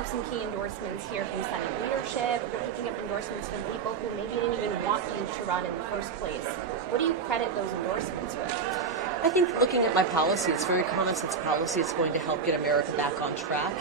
have some key endorsements here from Senate leadership. You're picking up endorsements from people who maybe didn't even want you to run in the first place. What do you credit those endorsements with? I think looking at my policy, it's very common sense policy. It's going to help get America back on track.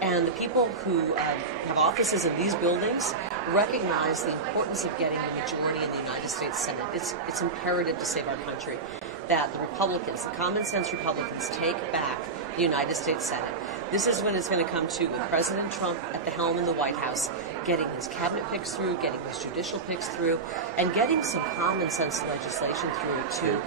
And the people who uh, have offices in these buildings recognize the importance of getting a majority in the United States Senate. It's, it's imperative to save our country that the Republicans, the common sense Republicans, take back the United States Senate. This is when it's going to come to with President Trump at the helm in the White House, getting his cabinet picks through, getting his judicial picks through, and getting some common sense legislation through to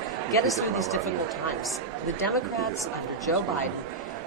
get us through these difficult times. The Democrats under Joe Biden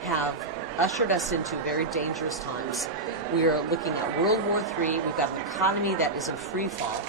have ushered us into very dangerous times. We are looking at World War III. We've got an economy that is in free fall.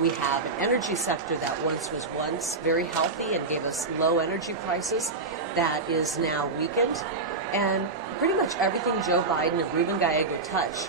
We have an energy sector that once was once very healthy and gave us low energy prices that is now weakened. And pretty much everything Joe Biden and Ruben Gallego touch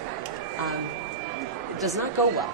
um, does not go well.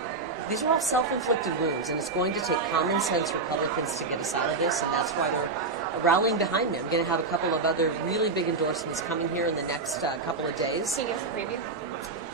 These are all self-inflicted wounds, and it's going to take common sense Republicans to get us out of this, and that's why we're rallying behind them. We're going to have a couple of other really big endorsements coming here in the next uh, couple of days. Can you give a preview?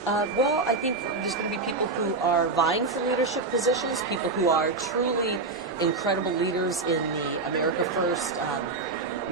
Uh, well, I think there's going to be people who are vying for leadership positions, people who are truly incredible leaders in the America First um,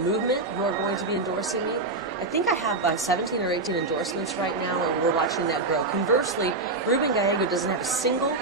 movement who are going to be endorsing me. I think I have uh, 17 or 18 endorsements right now, and we're watching that grow. Conversely, Ruben Gallego doesn't have a single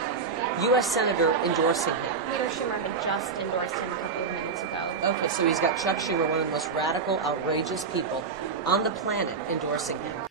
U.S. senator endorsing him. Peter Schumer had just endorsed him a couple of minutes ago. Okay, so he's got Chuck Schumer, one of the most radical, outrageous people on the planet, endorsing him.